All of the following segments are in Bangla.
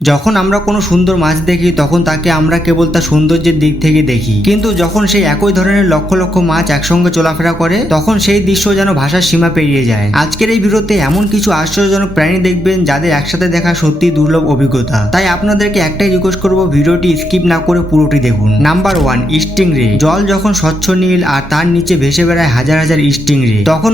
যখন আমরা কোনো সুন্দর মাছ দেখি, তখন তাকে আমরা কেবল তার সৌন্দর্যের দিক থেকে দেখি। কিন্তু যখন সেই একই ধরনের লক্ষ লক্ষ মাছ একসঙ্গে চলাফেরা করে, তখন সেই দৃশ্য যেন ভাষার সীমা পেরিয়ে যায়। আজকের এই ভিডিওতে এমন কিছু আশ্চর্যজনক প্রাণী দেখবেন, যাদের একসাথে দেখা সত্যি দুর্লভ অভিজ্ঞতা। তাই আপনাদেরকে একটাই রিকোয়েস্ট করব, ভিডিওটি স্কিপ না করে পুরোটি দেখুন। নাম্বার ওয়ান স্টিংরে জল যখন স্বচ্ছ নীল আর তার নিচে ভেসে বেড়ায় হাজার হাজার স্টিংরে তখন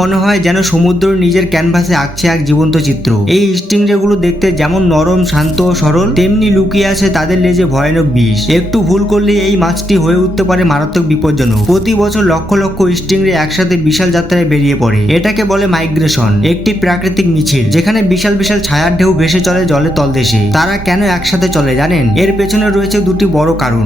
মনে হয় যেন সমুদ্র নিজের ক্যানভাসে আঁকছে এক জীবন্ত চিত্র। এই স্টিংরে গুলো দেখতে যেমন নরম, শান্ত সরল তেমনি লুকিয়ে আছে তাদের লেজে ভয়ানক বিষ। একটু ভুল করলে এই মাছটি হয়ে উঠতে পারে মারাত্মক বিপজ্জনক। প্রতি বছর লক্ষ লক্ষ স্টিংরে একসাথে বিশাল যাত্রায় বেরিয়ে পড়ে। এটাকে বলে মাইগ্রেশন, একটি প্রাকৃতিক মিছিল, যেখানে বিশাল বিশাল ছায়ার ঢেউ ভেসে চলে জলের তলদেশে। তারা কেন একসাথে চলে জানেন? এর পেছনে রয়েছে দুটি বড় কারণ,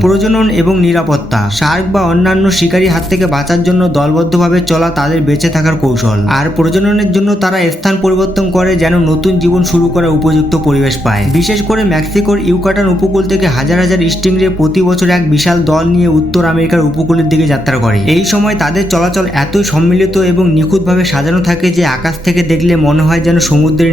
প্রজনন এবং নিরাপত্তা। শার্ক বা অন্যান্য শিকারী হাত থেকে বাঁচার জন্য দলবদ্ধভাবে চলা তাদের বেঁচে থাকার কৌশল। আর প্রজননের জন্য তারা স্থান পরিবর্তন করে যেন নতুন জীবন শুরু করার উপযুক্ত পরিবেশ পায়। বিশেষ করে মেক্সিকোর ইউকাটান উপকূল থেকে হাজার হাজার স্টিংরে প্রতি বছর এক বিশাল দল নিয়ে উত্তর আমেরিকার উপকূলের দিকে যাত্রা করে। এই সময় তাদের চলাচল এতই সম্মিলিত এবং নিখুঁতভাবে সাজানো থাকে যে আকাশ থেকে দেখলে মনে হয় যেন সমুদ্রের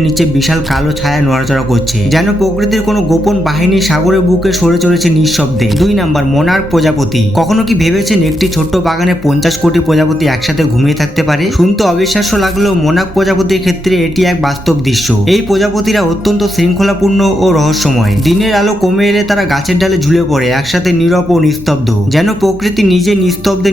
নিচে বিশাল কালো ছায়া নড়াচড়া করছে। যেন প্রকৃতির কোনো গোপন বাহিনী সাগরের বুকে সরে চলেছে নিঃশব্দে। দুই নাম্বার মোনার্ক প্রজাপতি। কখনো কি ভেবেছেন একটি ছোট্ট বাগানে পঞ্চাশ কোটি প্রজাপতি একসাথে ঘুমিয়ে থাকতে পারে? শুনতে অবিশ্বাস্য লাগলেও মোনাক প্রজাপতির ক্ষেত্রে এটি এক বাস্তব দৃশ্য। এই প্রজাপতিরা অত্যন্ত শৃঙ্খলাপূর্ণ ও রহস্যময় দিনের আলো কমে এলে তারা গাছের ডালে ঝুলে পড়ে, একসাথে নীরব ও নিস্তব্ধ। যেন প্রকৃতি নিজে নিস্তব্ধে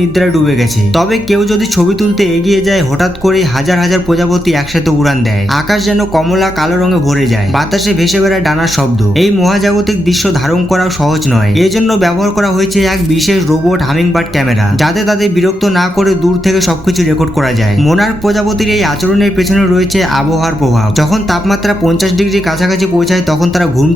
নিদ্রায় ডুবে গেছে। তবে কেউ যদি ছবি তুলতে এগিয়ে যায়, হঠাৎ করে হাজার হাজার প্রজাপতি একসাথে উড়ান দেয়। আকাশ যেন কমলা, কালো রঙে ভরে যায়। বাতাসে ভেসে বেড়ায় ডানার শব্দ। এই মহাজাগতিক দৃশ্য ধারণ করা সহজ নয়। এজন্য ব্যবহার করা হয়েছে এক বিশেষ রোবট হামিং হামিংবার্ড ক্যামেরা, যাতে তাদের বিরক্ত না করে দূর থেকে সবকিছু রেকর্ড করা যায়। মোনার প্রজাপতির এই আচরণের পেছনে রয়েছে আবহাওয়ার প্রভাব। যখন তাপমাত্রা পঞ্চাশ ডিগ্রি কাছাকাছি পৌঁছায়, তখন তারা ঘুম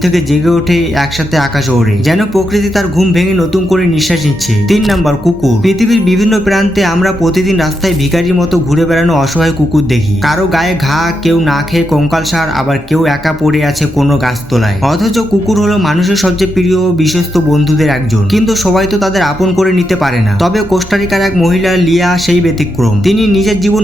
থেকে জেগে ওঠে একসাথে আকাশ ওড়ে, যেন প্রকৃতি তার ঘুম ভেঙে নতুন করে নিঃশ্বাস নিচ্ছে। তিন নম্বর কুকুর। পৃথিবীর বিভিন্ন প্রান্তে আমরা প্রতিদিন রাস্তায় ভিখারির মতো ঘুরে বেড়ানো অসহায় কুকুর দেখি। কারও গায়ে ঘা, কেউ না খেয়ে কঙ্কাল সার, আবার কেউ একা পড়ে আছে কোনো গাছতলায়। অথচ কুকুর হলো মানুষের সবচেয়ে প্রিয়, বিশ্বস্ত বন্ধুদের একজন। কিন্তু সবাই তো তাদের আপন করে নিতে পারে না। তবে কোস্টারিকার এক মহিলা লিয়া, সেই ব্যতিক্রম। তিনি নিজের জীবন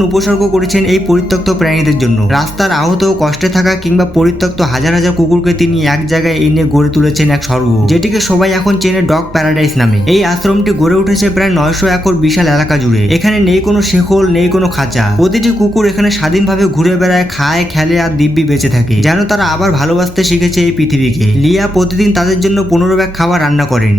উপসর্গ করেছেন এই পরিত্যক্ত প্রাণীদের জন্য। রাস্তার আহত কষ্টে থাকা কিংবা পরিত্যক্ত হাজার হাজার কুকুরকে তিনি এক জায়গায় এনে গড়ে তুলেছেন এক স্বর্গ যেটিকে সবাই এখন চেনে ডগ প্যারাডাইস নামে। এই আশ্রমটি গড়ে উঠেছে প্রায় নয়শো একর বিশাল এলাকা জুড়ে। এখানে নেই কোনো শেকল নেই কোনো খাঁচা। প্রতিটি কুকুর এখানে স্বাধীনভাবে ঘুরে বেড়ায়, খায়, খেলে আর দিব্যি বেঁচে থাকে। যেন তারা আবার ভালোবাসতে শিখেছে এই পৃথিবীকে। লিয়া প্রতিদিন তাদের জন্য পনেরো ব্যাগ খাবার রান্না করেন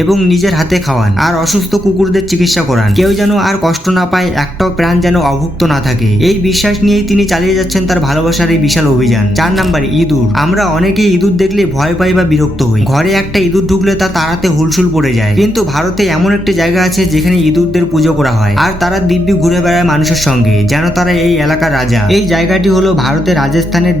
এবং নিজের হাতে খাওয়ান আর অসুস্থ কুকুরদের চিকিৎসা করান। কেউ যেন আর কষ্ট না পায়, একটাও প্রাণ যেন অভুক্ত না থাকে। এই বিশ্বাস নিয়েই তিনি চালিয়ে যাচ্ছেন তার ভালোবাসার এই বিশাল অভিযান। চার নাম্বার, ইঁদুর। আমরা অনেকেই ইঁদুর দেখলে ভয় পাই বা বিরক্ত হই। ঘরে একটা ইঁদুর ঢুকলে তা তাড়াতে হুলসুল পড়ে যায়। কিন্তু ভারতে এমন একটি জায়গা আছে যেখানে ইঁদুরদের পুজো করা হয়। আর তারা দিব্যি ঘুরে বেড়ায় মানুষের সঙ্গে, যেন তারা এই এলাকার রাজা। এই জায়গাটি হলো ভারতের রাজস্থানের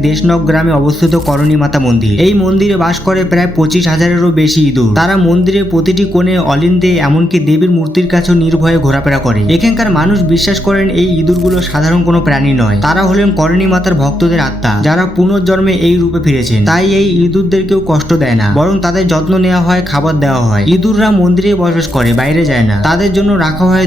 দেশনগ গ্রামে অবস্থিত করণী মাতা মন্দির। এই মন্দিরে বাস করে প্রায় পঁচিশ হাজারেরও বেশি ইঁদুর। তারা মন্দিরের প্রতিটি কোণে অলিন্দে, এমনকি দেবীর মূর্তির কাছেও নির্ভয়ে ঘোরাফেরা করে। এখানকার মানুষ বিশ্বাস করেন এই ইঁদুরগুলো সাধারণ কোনো প্রাণী নয়। তারা হলেন করণী মাতার ভক্তদের আত্মা, যারা পুনর্জন্মে এই রূপে ফিরেছেন। তাই এই ইঁদুরদের কেউ কষ্ট দেয় না। বরং তাদের যত্ন নেওয়া হয়, খাবার দেওয়া হয়। ইঁদুররা মন্দিরে বসবাস করে, বাইরে যায় না। তাদের জন্য রাখা হয়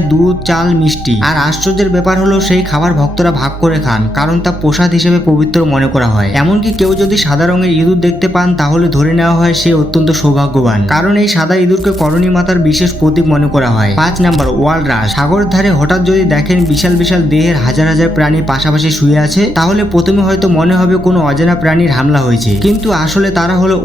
দুধ, চাল, মিষ্টি। আর আশ্চর্যের ব্যাপার হলো, সেই খাবার ভক্তরা ভাগ করে খান, কারণ তা প্রসাদ হিসেবে পবিত্র মনে করা হয়। এমনকি কেউ যদি সাদা রঙের ইঁদুর দেখতে পান, তাহলে ধরে নেওয়া হয়, সে অত্যন্ত সৌভাগ্যবান। কারণ এই সাদা ইঁদুরকে করণী মাতার বিশেষ প্রতীক মনে করা হয়। পাঁচ নাম্বার ওয়ার্ল্ড রাস। সাগরের ধারে হঠাৎ যদি দেখেন বিশাল বিশাল দেহের হাজার হাজার প্রাণী পাশাপাশি শুয়ে আছে, তাহলে প্রথমে হয়তো মনে হবে কোনো অজানা প্রাণীর হামলা হয়েছে। কিন্তু আসলে তারা হলো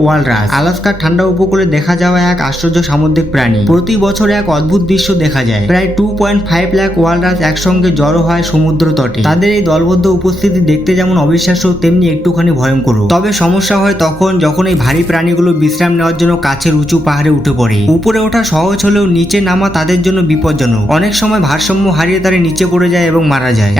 ওয়ার্ল্ড রাস আলাস্কার ঠান্ডা উপকূলে দেখা যাওয়া এক আশ্চর্য সামুদ্রিক প্রাণী। প্রতি বছর এক অদ্ভুত দৃশ্য দেখা যায়। প্রায় two point five lakh walrus একসঙ্গে জড়ো হয় সমুদ্র তটে। তাদের এই দলবদ্ধ উপস্থিতি দেখতে যেমন অবিশ্বাস্য, তেমনি একটুখানি ভয়ঙ্কর তবে সমস্যা হয় তখন যখন এই ভারী প্রাণীগুলো বিশ্রাম নেওয়ার জন্য কাছের উঁচু পাহাড়ে উঠে পড়ে। উপরে ওঠা সহজ হলেও নিচে নামা তাদের জন্য বিপজ্জনক। অনেক সময় ভারসাম্য হারিয়ে তারা নিচে পড়ে যায় এবং মারা যায়।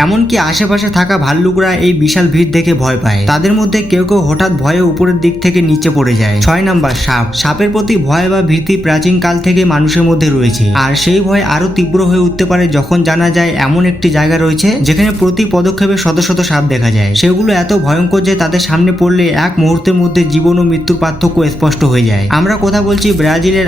এমনকি আশেপাশে থাকা ভাল্লুকরা এই বিশাল ভিড় দেখে ভয় পায়। তাদের মধ্যে কেউ কেউ হঠাৎ ভয়ে উপরের দিক থেকে নিচে পড়ে যায়। ছয় নাম্বার সাপ। সাপের প্রতি ভয় বা ভীতি প্রাচীন কাল থেকে মানুষের মধ্যে রয়েছে। আর সেই ভয় আরও তীব্র হয়ে উঠতে পারে যখন জানা যায় এমন একটি জায়গা রয়েছে যেখানে প্রতি পদক্ষেপে শত শত সাপ দেখা যায়। সেগুলো এত ভয়ঙ্কর যে তাদের সামনে পড়লে এক মুহূর্তের মধ্যে জীবন ও মৃত্যুর পার্থক্য স্পষ্ট হয়ে যায়। আমরা কথা বলছি ব্রাজিলের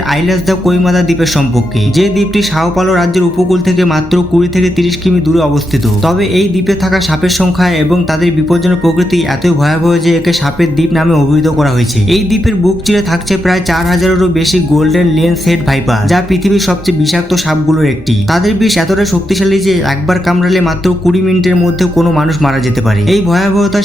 আইলাস দ্য কৈমাদা দ্বীপের সম্পর্কে। যে দ্বীপটি সাওপালো রাজ্যের উপকূল থেকে মাত্র কুড়ি থেকে তিরিশ কিমি দূরে অবস্থিত। তবে এই দ্বীপে থাকা সাপের সংখ্যা এবং তাদের বিপজ্জনক প্রকৃতি এতই ভয়াবহ যে একে সাপের দ্বীপ নামে অভিহিত করা হয়েছে। এই দ্বীপের বুক চিরে থাকছে প্রায় চার হাজারেরও বেশি গোল্ডেন লেন্স হেড ভাইপার, যা পৃথিবীর সবচেয়ে বিষাক্ত সাপগুলোর একটি। তাদের বিষ এতটা শক্তিশালী যে একবার কামড়ালে মাত্র কুড়ি মিনিটের মধ্যে কোনো মানুষ মারা যেতে পারে। এই ভয়াবহতা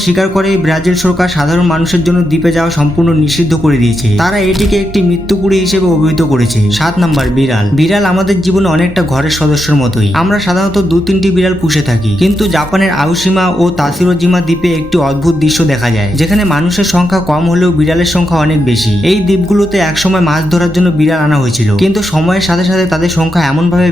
স্বীকার করে ব্রাজিল সরকার সাধারণ মানুষের জন্য দ্বীপে যাওয়া সম্পূর্ণ নিষিদ্ধ করে দিয়েছে। তারা এটিকে একটি মৃত্যুপুরী হিসেবে অভিহিত করেছে। সাত নাম্বার বিড়াল। বিড়াল আমাদের জীবনে অনেকটা ঘরের সদস্যের মতোই। আমরা সাধারণত দু তিনটি বিড়াল পুষে থাকি। কিন্তু জাপানের আউসিমা ও তাসিরোজিমা দ্বীপে একটি অদ্ভুত দৃশ্য দেখা যায়, যেখানে মানুষের সংখ্যা কম হলেও বিড়ালের সংখ্যা অনেক বেশি। এই দ্বীপগুলোতে একসময় মাছ ধরার জন্য বিড়াল আনা হয়েছিল। কিন্তু সময়ের সাথে সাথে তাদের সংখ্যা এমনভাবে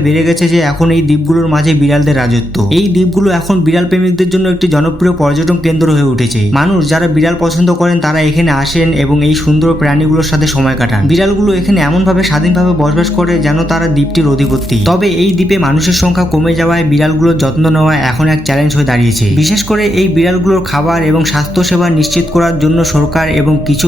বেড়ে গেছে যে এখন এই দ্বীপগুলোর মাঝে বিড়ালদের রাজত্ব। এই দ্বীপগুলো এখন বিড়াল প্রেমিকদের জন্য একটি জনপ্রিয় পর্যটন কেন্দ্র হয়ে উঠেছে। মানুষ যারা বিড়াল পছন্দ করেন তারা এখানে আসেন এবং এই সুন্দর প্রাণীগুলোর সাথে সময় কাটান। বিড়ালগুলো এখানে এমনভাবে স্বাধীনভাবে বসবাস করে যেন তারা দ্বীপটির অধিপতি। তবে এই দ্বীপে মানুষের সংখ্যা কমে যাওয়ায় বিড়ালগুলোর যত্ন নেওয়া এখন এক চ্যালেঞ্জ হয়ে দাঁড়িয়েছে। বিশেষ করে এই বিড়ালগুলোর খাবার এবং স্বাস্থ্যসেবা নিশ্চিত করার জন্য সরকার এবং কিছু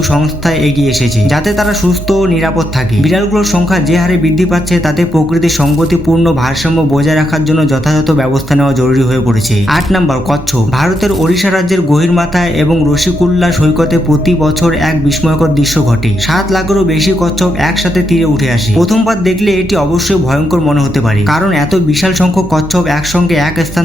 সংস্থা এগিয়ে এসেছে, যাতে তারা সুস্থ ও নিরাপদ থাকে। বিড়ালগুলোর সংখ্যা যে হারে বৃদ্ধি পাচ্ছে, তাতে প্রকৃতির সঙ্গতিপূর্ণ ভারসাম্য বজায় রাখার জন্য যথাযথ ব্যবস্থা নেওয়া জরুরি হয়ে পড়েছে। আট নম্বর, কচ্ছপ। ভারতের ওড়িশা রাজ্যের গহির মাথায় এবং রসিকুল্লা সৈকতে প্রতি বছর এক বিস্ময়কর দৃশ্য ঘটে। সাত লাখেরও বেশি কচ্ছপ একসাথে তীরে উঠে আসে। প্রথমবার দেখলে এটি অবশ্যই ভয়ঙ্কর মনে হতে পারে, কারণ এত বিশাল সংখ্যক কচ্ছপ একসঙ্গে এক স্থান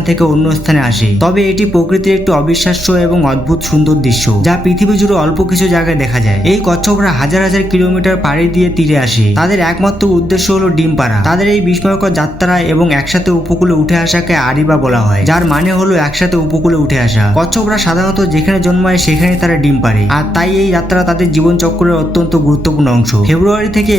থেকে অন্য স্থানে আসে। তবে এটি প্রকৃতির একটি অবিশ্বাস্য এবং অদ্ভুত সুন্দর দৃশ্য, যা পৃথিবী জুড়ে অল্প কিছু জায়গায় দেখা যায়। এই কচ্ছপরা হাজার হাজার কিলোমিটার পাড়ি দিয়ে তীরে আসে। তাদের একমাত্র উদ্দেশ্য হলো ডিম পাড়া। তাদের এই বিস্ময়কর যাত্রা এবং একসাথে উপকূলে উঠে আসাকে আরিবা বলা হয়, যার মানে হলো একসাথে উপকূলে উঠে আসা। কচ্ছপরা সাধারণত যেখানে জন্মায় সেখানে তারা ডিম পারে আর তাই এই যাত্রা তাদের জীবন চক্রের অত্যন্ত গুরুত্বপূর্ণ অংশ। ফেব্রুয়ারি থেকে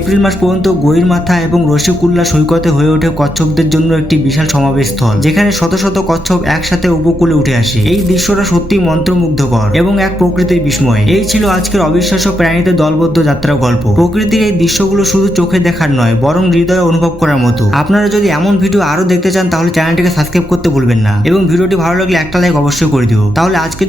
এপ্রিল মাস পর্যন্ত গহির মাথা এবং রসিকুল্লা সৈকতে হয়ে ওঠে কচ্ছপদের জন্য একটি বিশাল সমাবেশ স্থল যেখানে শত শত কচ্ছপ একসাথে উপকূলে উঠে আসে। এই দৃশ্যটা সত্যি মন্ত্রমুগ্ধকর এবং এক প্রকৃতির বিস্ময়। এই ছিল আজকের অবিশ্বাস্য প্রাণীদের দলবদ্ধ যাত্রার গল্প। প্রকৃতির এই দৃশ্যগুলো শুধু চোখে দেখার নয়, বরং হৃদয়ে অনুভব করার মতো। আপনারা যদি এমন ভিডিও আরও দেখতে চান, তাহলে চ্যানেলটিকে সাবস্ক্রাইব করতে ভুলবেন না। এবং ভিডিওটি ভালো লাগলে একটা লাইক অবশ্যই করে দিও। তাহলে আজকের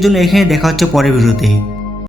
জন্য এখানে দেখা হচ্ছে পরের ভিডিওতে।